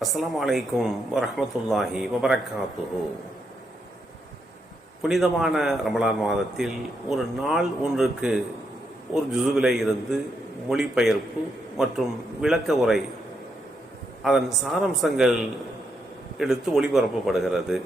அஸ்லாம் வலைக்கும் வரமத்துல்லாஹி வபரகாத்துஹு. புனிதமான ரமலான் மாதத்தில் ஒரு நாள் ஒன்றுக்கு ஒரு ஜுசுவிலே இருந்து மொழிபெயர்ப்பு மற்றும் விளக்க உரை அதன் சாரம்சங்கள் எடுத்து ஒளிபரப்பப்படுகிறது.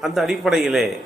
அந்த அடிப்படையிலே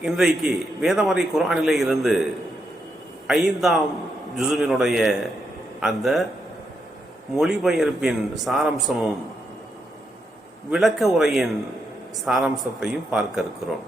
இன்றைக்கு வேதமறை குரானிலே இருந்து ஐந்தாம் ஜுசுவினுடைய அந்த மொழிபெயர்ப்பின் சாரம்சமும் விளக்க உரையின் சாராம்சத்தையும் பார்க்க இருக்கிறோம்.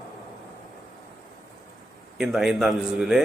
இந்த ஐந்தாம் ஜிசுவிலே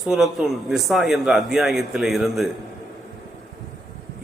சூரத்துன் நிசா என்ற அத்தியாயத்திலே இருந்து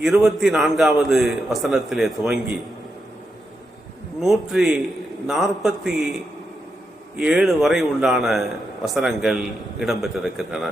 இருபத்தி நான்காவது வசனத்திலே துவங்கி நூற்றி நாற்பத்தி ஏழு வரை உண்டான வசனங்கள் இடம்பெற்றிருக்கின்றன.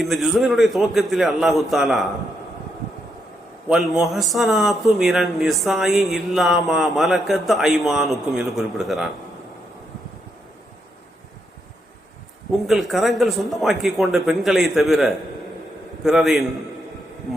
இந்த ஜுசுவினுடைய துவக்கத்திலே அல்லாஹு தாலா வல் மொஹசனாத்து மிரன் நிசாயி இல்லாமா மலக்கத்து ஐமானுக்கும் என்று குறிப்பிடுகிறான். உங்கள் கரங்கள் சொந்தமாக்கி கொண்ட பெண்களை தவிர பிறரின்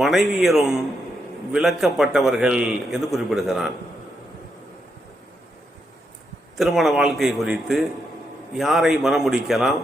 மனைவியரும் விளக்கப்பட்டவர்கள் என்று குறிப்பிடுகிறான். திருமண வாழ்க்கை குறித்து யாரை மனமுடிக்கலாம்?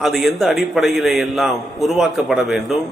அது எந்த அடிப்படையிலே எல்லாம் உருவாக்கப்பட வேண்டும்?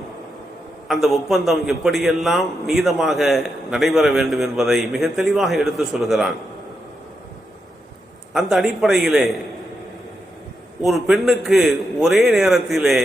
அந்த ஒப்பந்தம் எப்படியெல்லாம் நீதமாக நடைபெற வேண்டும் என்பதை மிக தெளிவாக எடுத்து சொல்கிறான் அந்த அடிப்படையிலே ஒரு பெண்ணுக்கு ஒரே நேரத்திலே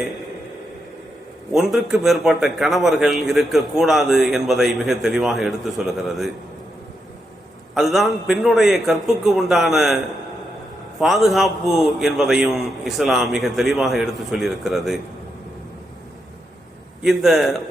ஒன்றுக்கு மேற்பட்ட கணவர்கள் இருக்கக்கூடாது என்பதை மிக தெளிவாக எடுத்து சொல்கிறது அதுதான் பெண்ணுடைய கற்புக்கு உண்டான பாதுகாப்பு என்பதையும் இஸ்லாம் மிக தெளிவாக எடுத்து சொல்லியிருக்கிறது. இந்த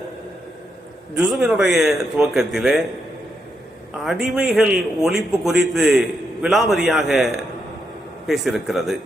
ஜுசுவினுடைய துவக்கத்திலே அடிமைகள் ஒழிப்பு குறித்து விலாவரியாக பேசியிருக்கிறது.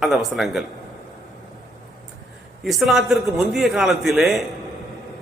அந்த வசனங்கள். இஸ்லாத்திற்கு முந்தைய காலத்திலே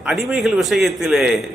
அடிமைகள் விஷயத்திலே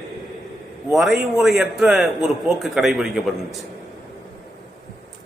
வரைமுறையற்ற ஒரு போக்கு கடைபிடிக்கப்பட்டுச்சு.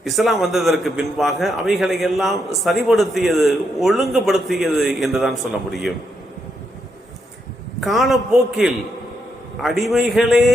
இஸ்லாம் வந்ததற்கு பின்பாக அவைகளை எல்லாம் சரிபடுத்தியது ஒழுங்குபடுத்தியது என்றுதான் சொல்ல முடியும். காலப்போக்கில் அடிமைகளே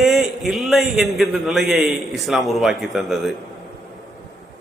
இல்லை என்கின்ற நிலையை இஸ்லாம் உருவாக்கி தந்தது.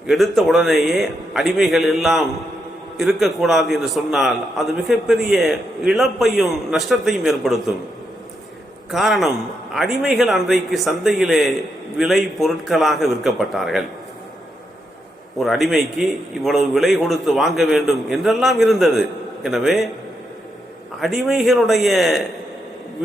எடுத்த உடனேயே அடிமைகள் எல்லாம் இருக்கக்கூடாது என்று சொன்னால் அது மிகப்பெரிய இழப்பையும் நஷ்டத்தையும் ஏற்படுத்தும். காரணம் அடிமைகள் அன்றைக்கு சந்தையிலே விலை பொருட்களாக விற்கப்பட்டார்கள். ஒரு அடிமைக்கு இவ்வளவு விலை கொடுத்து வாங்க வேண்டும் என்றெல்லாம் இருந்தது. எனவே அடிமைகளுடைய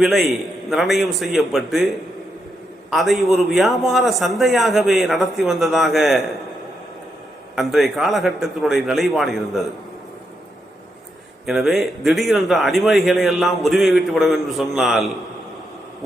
விலை நிர்ணயம் செய்யப்பட்டு அதை ஒரு வியாபார சந்தையாகவே நடத்தி வந்ததாக அன்றைய காலகட்டத்தினுடைய நிலைப்பாடு இருந்தது. எனவே திடீரென்ற அடிமைகளை எல்லாம் உரிமை விட்டுவிடும் என்று சொன்னால்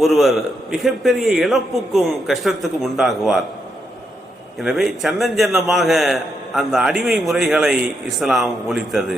ஒருவர் மிகப்பெரிய இழப்புக்கும் கஷ்டத்துக்கும் உண்டாகுவார். எனவே சன்னஞ்சன்னமாக அந்த அடிமை முறைகளை இஸ்லாம் ஒழித்தது.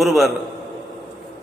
ஒருவர்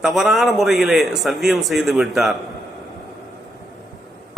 தவறான முறையிலே சத்தியம் செய்து விட்டார்.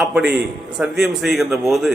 அப்படி சத்தியம் செய்கின்ற போது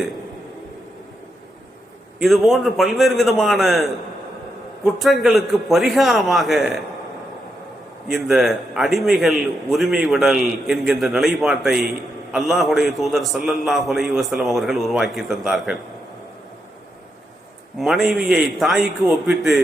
இது போன்று பல்வேறு விதமான குற்றங்களுக்கு பரிகாரமாக இந்த அடிமைகள் உரிமை விடல் என்கின்ற நிலைப்பாட்டை அல்லாஹுடைய தூதர் சல்லல்லாஹ் வசலம் அவர்கள் உருவாக்கி தந்தார்கள். மனைவியை தாய்க்கு ஒப்பிட்டு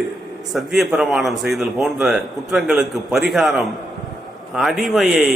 சத்திய பிரமாணம் செய்தல் போன்ற குற்றங்களுக்கு பரிகாரம் அடிமையை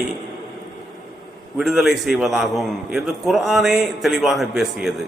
விடுதலை செய்வதாகும் என்று குரானே தெளிவாக பேசியது.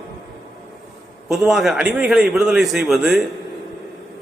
பொதுவாக அடிமைகளை விடுதலை செய்வது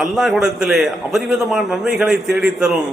அல்லாஹ்விடத்திலே அபரிவிதமான நன்மைகளை தேடித்தரும்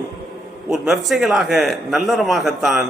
ஒரு நற்செயலாக நல்லறமாகத்தான்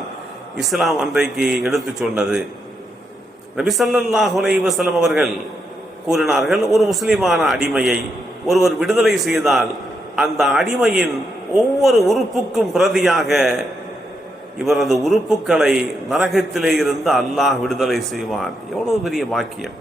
இஸ்லாம் அன்றைக்கு எடுத்துச் சொன்னது. நபிசல்லாஹ் வசலம் அவர்கள் கூறினார்கள் ஒரு முஸ்லிமான அடிமையை ஒருவர் விடுதலை செய்தால் அந்த அடிமையின் ஒவ்வொரு உறுப்புக்கும் பிரதியாக இவரது உறுப்புகளை நரகத்திலே இருந்து அல்லாஹ் விடுதலை செய்வான். எவ்வளவு பெரிய பாக்கியம்.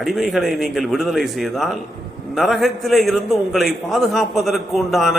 அடிமைகளை நீங்கள் விடுதலை செய்தால் நரகத்திலே இருந்து உங்களை பாதுகாப்பதற்கு உண்டான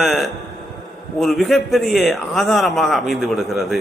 ஒரு மிகப்பெரிய ஆதாரமாக அமைந்து விடுகிறது.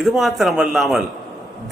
இது மாத்திரமல்லாமல்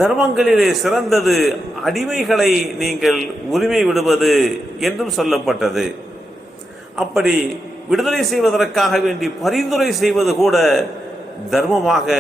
தர்மங்களிலே சிறந்தது அடிமைகளை நீங்கள் உரிமை விடுவது என்றும் சொல்லப்பட்டது. அப்படி விடுதலை செய்வதற்காக வேண்டி பரிந்துரை செய்வது கூட தர்மமாக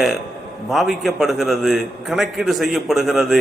பாவிக்கப்படுகிறது கணக்கீடு செய்யப்படுகிறது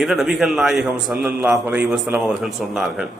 என்று நபிகள் நாயகம் ஸல்லல்லாஹு அலைஹி அவர்கள் சொன்னார்கள்.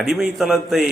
அடிமைத்தனத்தை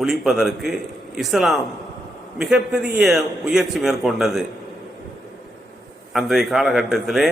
ஒழிப்பதற்கு இஸ்லாம் மிகப்பெரிய முயற்சி மேற்கொண்டது. அன்றைய காலகட்டத்திலே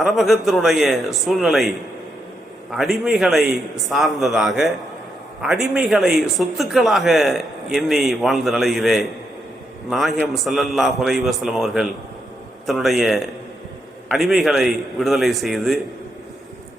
அரபகத்தினுடைய சூழ்நிலை அடிமைகளை சார்ந்ததாக அடிமைகளை சொத்துக்களாக எண்ணி வாழ்ந்த நிலையிலே நாயகம் சல்லல்லா ஹுலை வஸ்லம் அவர்கள் தன்னுடைய அடிமைகளை விடுதலை செய்து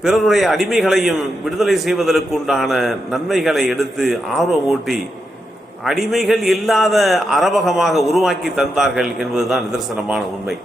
பிறருடைய அடிமைகளையும் விடுதலை செய்வதற்கு உண்டான நன்மைகளை எடுத்து ஆர்வமூட்டி அடிமைகள் இல்லாத அரபகமாக உருவாக்கி தந்தார்கள் என்பதுதான் நிதர்சனமான உண்மை.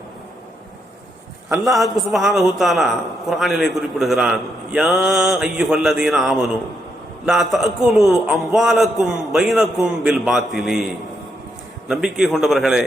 அல்லாஹுக்கு சுபஹான தஆலா குர்ஆனிலே குறிப்பிடுகிறான் யா அய்யுஹல்லதீன ஆமனு லா தஅக்குலு அம்வாலக்கும் பைனக்கும் பில் பாத்திலி. நம்பிக்கை கொண்டவர்களே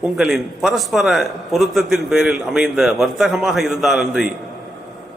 உங்களின் பரஸ்பர பொருத்தத்தின் பேரில் அமைந்த வர்த்தகமாக இருந்தாலன்றி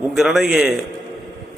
உங்களிடையே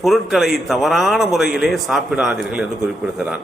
பொருட்களை தவறான முறையிலே சாப்பிடாதீர்கள் என்று குறிப்பிடுகிறான்.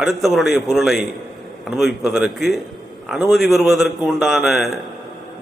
அடுத்தவருடைய பொருளை அனுபவிப்பதற்கு அனுமதி பெறுவதற்கு உண்டான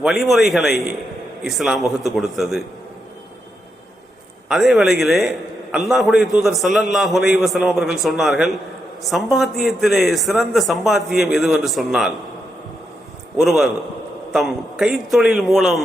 வழிமுறைகளை இஸ்லாம் வகுத்து கொடுத்தது. அதே வேளையிலே அல்லாஹுடைய தூதர் சல்லல்லாஹ் அலைஹி வஸல்லம் அவர்கள் சொன்னார்கள் சம்பாத்தியத்திலே சிறந்த சம்பாத்தியம் எதுவென்று சொன்னால் ஒருவர் தம் கைத்தொழில் மூலம்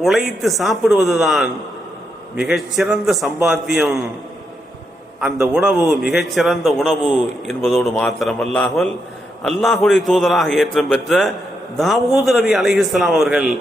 உழைத்து சாப்பிடுவதுதான் மிகச்சிறந்த சம்பாத்தியம். அந்த உணவு மிகச்சிறந்த உணவு என்பதோடு மாத்திரமல்லாமல் அல்லாஹுடைய தூதராக ஏற்றம் பெற்ற தாவூத் நபி அலைஹிஸ்ஸலாம் அவர்கள்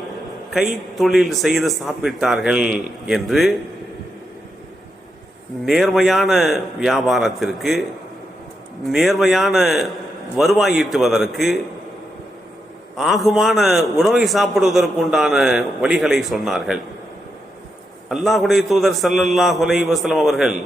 கைத்தொழில் செய்து சாப்பிட்டார்கள் என்று நேர்மையான வியாபாரத்திற்கு நேர்மையான வருவாய் ஈட்டுவதற்கு ஆகுமான உணவை சாப்பிடுவதற்குண்டான வழிகளை சொன்னார்கள். அல்லாஹுடைய தூதர் சல்லல்லா ஹுலை வஸ்லம் அவர்கள்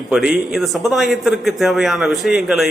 இப்படி இந்த சமுதாயத்திற்கு தேவையான விஷயங்களை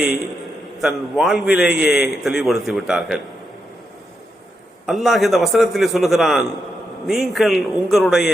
தன் வாழ்விலேயே தெளிவுபடுத்தி விட்டார்கள். அல்லாஹ் இந்த வசனத்தில் சொல்லுகிறான் நீங்கள் உங்களுடைய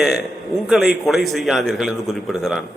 உங்களை கொலை செய்யாதீர்கள் என்று குறிப்பிடுகிறான்.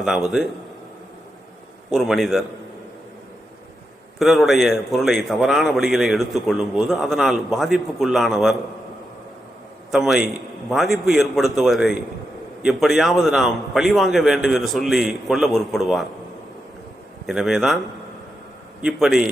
அதாவது ஒரு மனிதர் பிறருடைய பொருளை தவறான வழியிலே எடுத்துக்கொள்ளும் போது அதனால் பாதிப்புக்குள்ளானவர் தம்மை பாதிப்பு ஏற்படுத்துவதை எப்படியாவது நாம் பழிவாங்க வேண்டும் என்று சொல்லி கொள்ள முற்படுவார். எனவேதான் இப்படி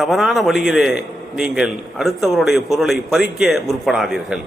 தவறான வழியிலே நீங்கள் அடுத்தவருடைய பொருளை பறிக்க முற்படாதீர்கள்.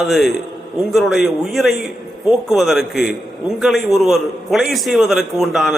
அது உங்களுடைய உயிரை போக்குவதற்கு உங்களை ஒருவர் கொலை செய்வதற்கு உண்டான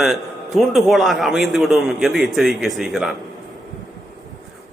தூண்டுகோலாக அமைந்துவிடும் என்று எச்சரிக்கை செய்கிறான்.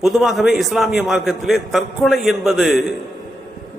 பொதுவாகவே இஸ்லாமிய மார்க்கத்திலே தற்கொலை என்பது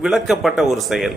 விளக்கப்பட்ட ஒரு செயல்.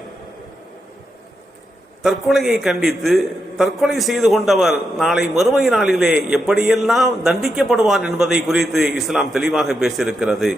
தற்கொலையை கண்டித்து தற்கொலை செய்து கொண்டவர் நாளை மறுமை நாளிலே எப்படியெல்லாம் தண்டிக்கப்படுவார் என்பதை குறித்து இஸ்லாம் தெளிவாக பேசியிருக்கிறது.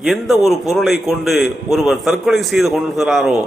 எந்த ஒரு பொருளை கொண்டு ஒருவர் தற்கொலை செய்து கொள்கிறாரோ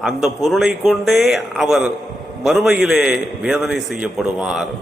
அந்த பொருளை கொண்டே அவர் மறுமையிலே வேதனை செய்யப்படுவார்.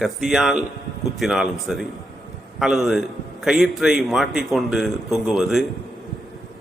கத்தியால் குத்தினாலும் சரி அல்லது கயிற்றை மாட்டிக்கொண்டு தொங்குவது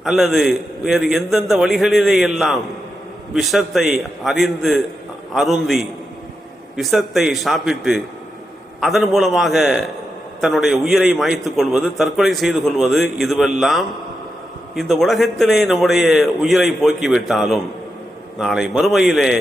அல்லது வேறு எந்தெந்த வழிகளிலே எல்லாம் விஷத்தை அறிந்து அருந்தி விஷத்தை சாப்பிட்டு அதன் மூலமாக தன்னுடைய உயிரை மாய்த்து கொள்வது தற்கொலை செய்து கொள்வது இதுவெல்லாம் இந்த உலகத்திலே நம்முடைய உயிரை போக்கிவிட்டாலும் நாளை மறுமையிலே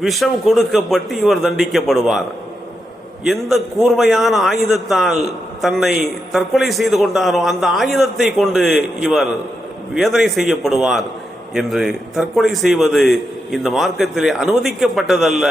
விஷம் கொடுக்கப்பட்டு இவர் தண்டிக்கப்படுவார். எந்த கூர்மையான ஆயுதத்தால் தன்னை தற்கொலை செய்து கொண்டாரோ அந்த ஆயுதத்தை கொண்டு இவர் வேதனை செய்யப்படுவார் என்று தற்கொலை செய்வது இந்த மார்க்கத்திலே அனுமதிக்கப்பட்டதல்ல.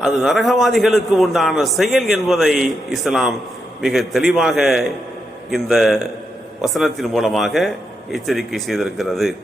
அது நரகவாதிகளுக்கு உண்டான செயல் என்பதை இஸ்லாம் மிக தெளிவாக இந்த வசனத்தின் மூலமாக எச்சரிக்கை செய்திருக்கிறது.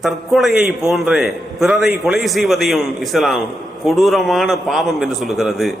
தற்கொலையை போன்றே பிறரை கொலை செய்வதையும் இஸ்லாம் கொடூரமான பாவம் என்று சொல்லுகிறது.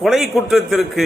கொலை குற்றத்திற்கு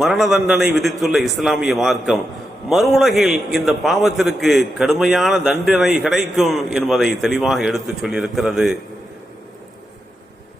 மரண தண்டனை விதித்துள்ள இஸ்லாமிய மார்க்கம் மறு உலகில் இந்த பாவத்திற்கு கடுமையான தண்டனை கிடைக்கும் என்பதை தெளிவாக எடுத்துச் சொல்லியிருக்கிறது.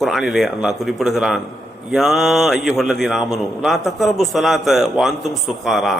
குரானிலே அல்லாஹ் குறிப்பிடுகிறான் யா ஐயுஹல்லதி ராமனும் லா தக்கரபு சலாத்த வாந்தும் சுகாரா.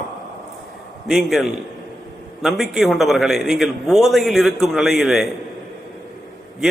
நீங்கள் நம்பிக்கை கொண்டவர்களே நீங்கள் போதையில் இருக்கும் நிலையிலே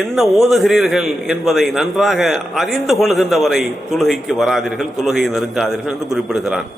என்ன ஓதுகிறீர்கள் என்பதை நன்றாக அறிந்து கொள்கின்றவரை தொழுகைக்கு வராதீர்கள் தொழுகையை நெருங்காதீர்கள் என்று குறிப்பிடுகிறான்.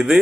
இது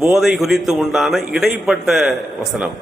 போதை குறித்து உண்டான இடைப்பட்ட வசனம்.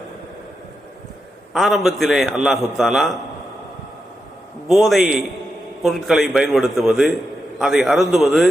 ஆரம்பத்திலே அல்லாஹு தாலா போதை பொருட்களை பயன்படுத்துவது அதை அருந்துவது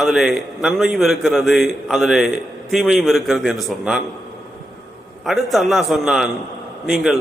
அதிலே நன்மையும் இருக்கிறது அதிலே தீமையும் இருக்கிறது என்று சொன்னான் அடுத்து அல்லாஹ் சொன்னான் நீங்கள்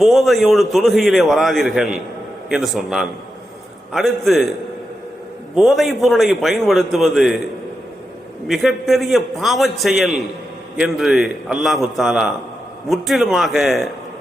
போதையோடு தொழுகையிலே வராதீர்கள் என்று சொன்னான். அடுத்து போதைப் பொருளை பயன்படுத்துவது மிகப்பெரிய பாவச் செயல் என்று அல்லாஹு தாலா முற்றிலுமாக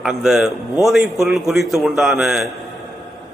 அந்த போதைப் பொருள் குறித்து உண்டான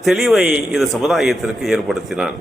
தெளிவை இது சமுதாயத்திற்கு ஏற்படுத்தினான்.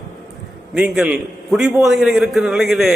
நீங்கள் குடிபோதையில் இருக்கிற நிலையிலே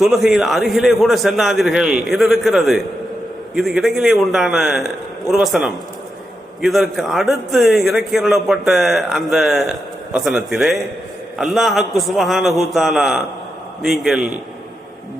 தொழுகையில் அருகிலே கூட செல்லாதீர்கள் என்று இருக்கிறது இது இடையிலே உண்டான ஒரு வசனம் இதற்கு அடுத்து இறக்கியருளப்பட்ட அந்த வசனத்திலே அல்லாஹக்கு சுபஹானஹு தாலா நீங்கள்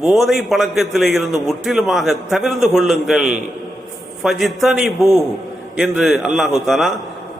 போதை பழக்கத்திலே இருந்து முற்றிலுமாக தவிர்ந்து கொள்ளுங்கள். ஃபஜித்தனி பூ என்று அல்லாஹு தாலா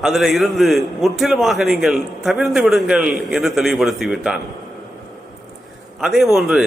அதில் இருந்து முற்றிலுமாக நீங்கள் தவிர்ந்து விடுங்கள் என்று தெளிவுபடுத்தி விட்டான் அதே போன்று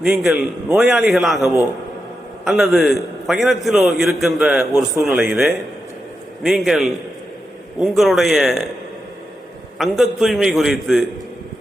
நீங்கள் நோயாளிகளாகவோ அல்லது பயணத்திலோ இருக்கின்ற ஒரு சூழ்நிலையிலே நீங்கள் உங்களுடைய அங்க தூய்மை குறித்து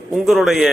உங்களுடைய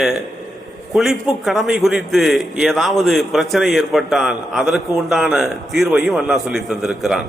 குளிப்பு கடமை குறித்து ஏதாவது பிரச்சனை ஏற்பட்டால் அதற்கு உண்டான தீர்வையும் அல்லாஹ் சொல்லி தந்திருக்கிறான்.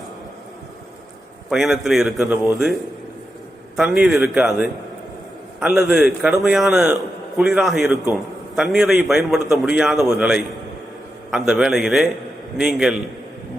பயணத்தில் இருக்கின்ற போது தண்ணீர் இருக்காது அல்லது கடுமையான குளிராக இருக்கும் தண்ணீரை பயன்படுத்த முடியாத ஒரு நிலை அந்த வேளையிலே நீங்கள்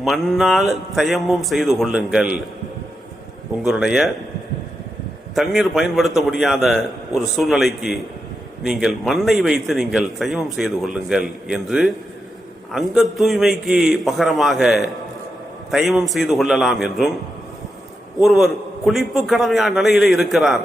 மண்ணால் தயமும் செய்து கொள்ளுங்கள். உங்களுடைய தண்ணீர் பயன்படுத்த முடியாத ஒரு சூழ்நிலைக்கு நீங்கள் மண்ணை வைத்து நீங்கள் தயமம் செய்து கொள்ளுங்கள் என்று அங்க தூய்மைக்கு பகரமாக தயமம் செய்து கொள்ளலாம் என்றும் ஒருவர் குளிப்பு கடமையான நிலையிலே இருக்கிறார்.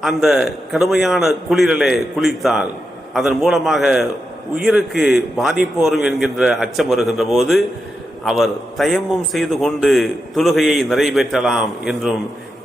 அந்த கடுமையான குளிரிலே குளித்தால் அதன் மூலமாக உயிருக்கு பாதிப்பு வரும் என்கின்ற அச்சம் வருகின்ற போது அவர் தயமும் செய்து கொண்டு தொழுகையை நிறைவேற்றலாம் என்றும்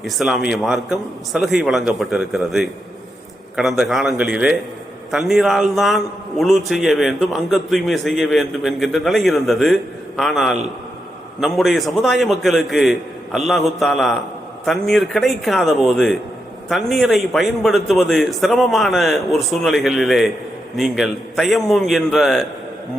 இஸ்லாமிய மார்க்கம் சலுகை வழங்கப்பட்டிருக்கிறது. கடந்த காலங்களிலே தண்ணீரால் தான் உழு செய்ய வேண்டும் அங்க தூய்மை செய்ய வேண்டும் என்கின்ற நிலை இருந்தது. ஆனால் நம்முடைய சமுதாய மக்களுக்கு அல்லாஹு தாலா தண்ணீர் கிடைக்காத போது தண்ணீரை பயன்படுத்துவது சிரமமான ஒரு சூழ்நிலைகளிலே நீங்கள் தயமும் என்ற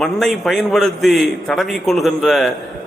மண்ணை பயன்படுத்தி தடவிக்கொள்கின்ற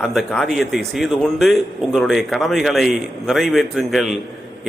அந்த காரியத்தை செய்து கொண்டு உங்களுடைய கடமைகளை நிறைவேற்றுங்கள்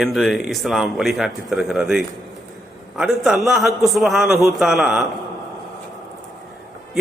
என்று இஸ்லாம் வழிகாட்டி தருகிறது. அடுத்து அல்லாஹக்கு சுபஹானஹு தாலா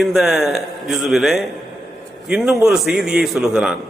இந்த ஜிசுவிலே இன்னும் ஒரு செய்தியை சொல்லுகிறான்.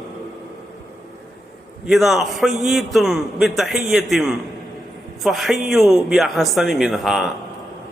இதா ஹொய்யீத்தும் பி தஹையத்தின் ஃபஹையு பி அஹசனி மின்ஹா.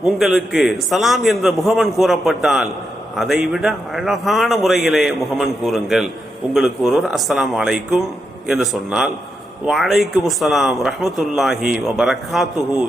உங்களுக்கு சலாம் என்ற முகமன் கூறப்பட்டால் அதைவிட அழகான முறையிலே முகமன் கூறுங்கள். உங்களுக்கு ஒருவர் அஸ்ஸலாம் அலைக்கும் என்று சொன்னால் வாழைக்கும் அஸ்லாம் ரஹமத்துல்லாஹி வ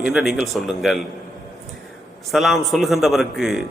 என்று நீங்கள் சொல்லுங்கள். சலாம் சொல்கின்றவருக்கு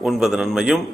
ஒன்பது நன்மையும்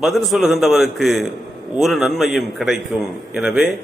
பதில் சொல்லுகின்றவருக்கு ஒரு நன்மையும் கிடைக்கும். எனவே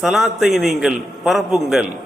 சலாத்தை நீங்கள் பரப்புங்கள்.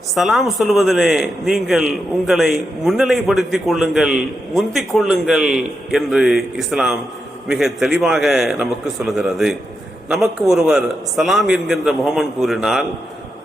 சலாம் சொல்வதிலே நீங்கள் உங்களை முன்னிலைப்படுத்திக் கொள்ளுங்கள் முந்திக் கொள்ளுங்கள் என்று இஸ்லாம் மிக தெளிவாக நமக்கு சொல்கிறது நமக்கு ஒருவர் சலாம் என்கின்ற முகமன் கூறினால்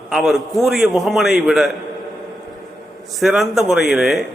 அவர் கூறிய முகமனை விட சிறந்த முறையிலே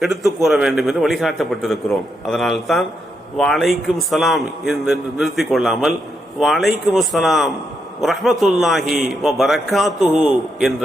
எடுத்து கூற வேண்டும் என்று வழிகாட்டப்பட்டிருக்கிறோம். அதனால்தான் வாழைக்கும் சலாம் என்று நிறுத்திக் கொள்ளாமல் வாழைக்கும் சலாம் ரஹமத்துல்லாஹி வ பரக்காத்துஹு என்ற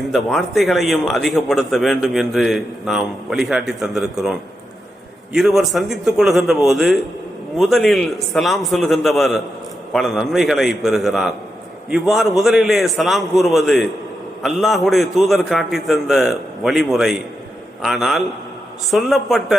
இந்த வார்த்தைகளையும் அதிகப்படுத்த வேண்டும் என்று நாம் வழிகாட்டி தந்திருக்கிறோம். இருவர் சந்தித்துக் கொள்கின்ற போது முதலில் சலாம் சொல்கின்றவர் பல நன்மைகளை பெறுகிறார். இவ்வாறு முதலிலே சலாம் கூறுவது அல்லாஹுடைய தூதர் காட்டி தந்த வழிமுறை. ஆனால் சொல்லப்பட்ட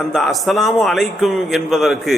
அந்த அஸ்ஸலாமு அழைக்கும் என்பதற்கு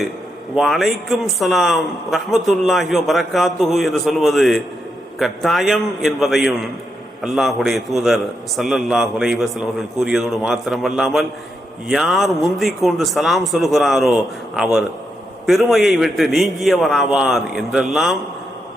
வலைக்கும் சலாம் ரஹமத்துல்லாஹியோ பரக்காத்துஹு என்று சொல்வது கட்டாயம் என்பதையும் அல்லாஹுடைய தூதர் சல்லல்லாஹ் உலைவசல் அவர்கள் கூறியதோடு மாத்திரமல்லாமல் யார் முந்திக் கொண்டு சலாம் சொல்கிறாரோ அவர் பெருமையை விட்டு நீங்கியவராவார் என்றெல்லாம்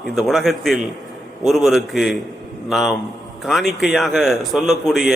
இந்த உலகத்தில் ஒருவருக்கு நாம் காணிக்கையாக சொல்லக்கூடிய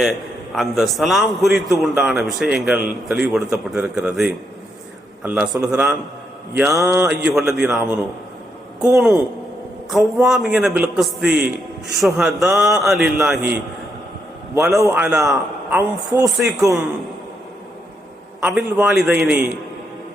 அந்த சலாம் குறித்து உண்டான விஷயங்கள் தெளிவுபடுத்தப்பட்டிருக்கிறது. அல்லாஹ் சொல்கிறான் யா ஐயுஹல்லதி ராமனு கூனு கவ்வாமியன பில் கிஸ்தி ஷுஹதா அலில்லாஹி வலவ் அலா அம்ஃபூசிக்கும் அபில் வாலிதைனி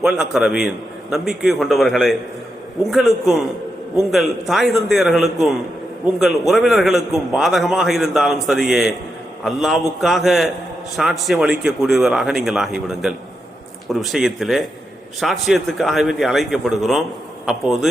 வல் அக்கரவீன் நம்பிக்கை கொண்டவர்களே உங்களுக்கும் உங்கள் தாய் தந்தையர்களுக்கும் உங்கள் உறவினர்களுக்கும் பாதகமாக இருந்தாலும் சரியே அல்லாவுக்காக சாட்சியம் அளிக்கக்கூடியவராக நீங்கள் ஆகிவிடுங்கள் ஒரு விஷயத்திலே சாட்சியத்துக்காக வேண்டி அழைக்கப்படுகிறோம். அப்போது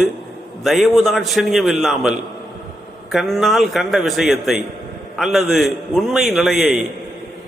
தயவு தாட்சணியம் இல்லாமல் கண்ணால் கண்ட விஷயத்தை அல்லது உண்மை நிலையை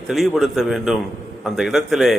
தெளிவுபடுத்த வேண்டும். அந்த இடத்திலே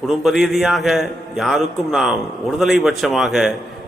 குடும்ப ரீதியாக யாருக்கும் நாம் ஒருதலை பட்சமாக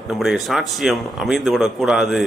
நம்முடைய சாட்சியம் அமைந்துவிடக்கூடாது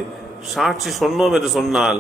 சாட்சி சொன்னோம் என்று சொன்னால்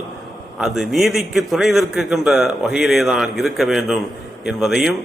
அது நீதிக்கு துணை நிற்கின்ற வகையிலே தான் இருக்க வேண்டும் என்பதையும்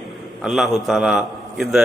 அல்லாஹு தாலா இந்த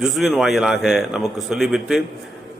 ஜுசுவின் வாயிலாக நமக்கு சொல்லிவிட்டு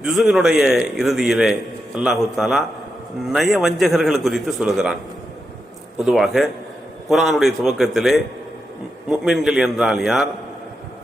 ஜுசுவினுடைய இறுதியிலே அல்லாஹு தாலா நய வஞ்சகர்கள் குறித்து சொல்லுகிறான். பொதுவாக குரானுடைய துவக்கத்திலே முக்மின்கள் என்றால் யார்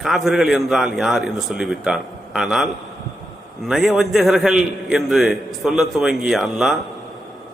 காபிர்கள் என்றால் யார் என்று சொல்லிவிட்டான். ஆனால் நயவஞ்சகர்கள் என்று சொல்ல துவங்கிய அல்லாஹ்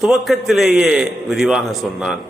துவக்கத்திலேயே விரிவாக சொன்னான்.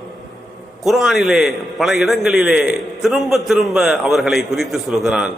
குரானிலே பல இடங்களிலே திரும்ப திரும்ப அவர்களை குறித்து சொல்கிறான்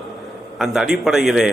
அந்த அடிப்படையிலே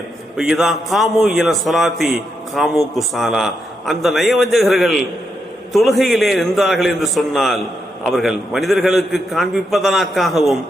இதா காமு இல சொலாத்தி காமு குசாலா. அந்த நயவஞ்சகர்கள் தொழுகையிலே நின்றார்கள் என்று சொன்னால் அவர்கள் மனிதர்களுக்கு காண்பிப்பதனாக்காகவும்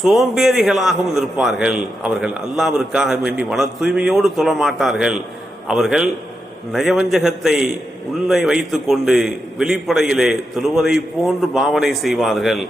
சோம்பேறிகளாகவும் நிற்பார்கள் அவர்கள் அல்லாவிற்காக வேண்டி மன தூய்மையோடு தொழமாட்டார்கள். அவர்கள் நயவஞ்சகத்தை உள்ளே வைத்துக் கொண்டு வெளிப்படையிலே தொழுவதை போன்று பாவனை செய்வார்கள்.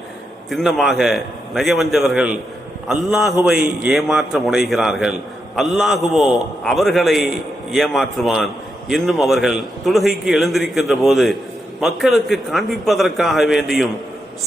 திண்ணமாக நயவஞ்சவர்கள் அல்லாஹுவை ஏமாற்ற முனைகிறார்கள். அல்லாஹுவோ அவர்களை ஏமாற்றுவான். இன்னும் அவர்கள் தொழுகைக்கு எழுந்திருக்கின்ற போது மக்களுக்கு காண்பிப்பதற்காக வேண்டியும்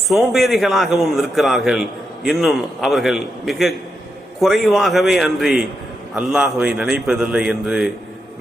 சோம்பேறிகளாகவும் நிற்கிறார்கள். இன்னும் அவர்கள் மிக குறைவாகவே அன்றி அல்லாஹுவை நினைப்பதில்லை என்று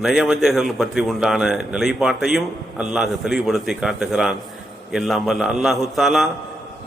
நயவஞ்சகர்கள் பற்றி உண்டான நிலைப்பாட்டையும் அல்லாஹ் தெளிவுபடுத்தி காட்டுகிறான். எல்லாம் வல்ல அல்லாஹு தாலா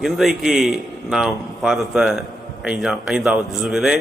இன்றைக்கு நாம் பார்த்த ஐந்தாம் ஐந்தாவது ஜிசுவிலே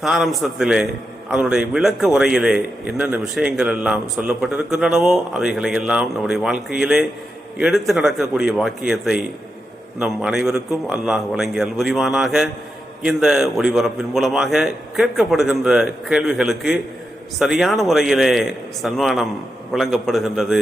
சாரம்சத்திலே அதனுடைய விளக்க உரையிலே என்னென்ன விஷயங்கள் எல்லாம் சொல்லப்பட்டிருக்கின்றனவோ அவைகளை எல்லாம் நம்முடைய வாழ்க்கையிலே எடுத்து நடக்கக்கூடிய வாக்கியத்தை நம் அனைவருக்கும் அல்லாஹ் வழங்கிய அல்புரிவானாக இந்த ஒளிபரப்பின் மூலமாக கேட்கப்படுகின்ற கேள்விகளுக்கு சரியான முறையிலே சன்மானம் வழங்கப்படுகின்றது.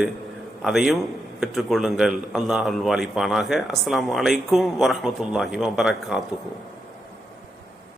அதையும் பெற்றுக்கொள்ளுங்கள். அல்லாஹ் அருள்வாளிப்பானாக. அஸ்லாம் அலைக்கும் வரமத்துல்லாஹி வபரகாத்துஹு.